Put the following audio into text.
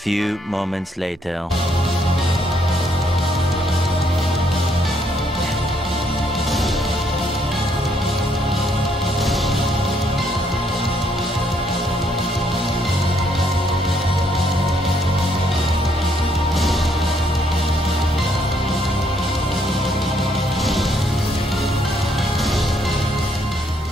few moments later.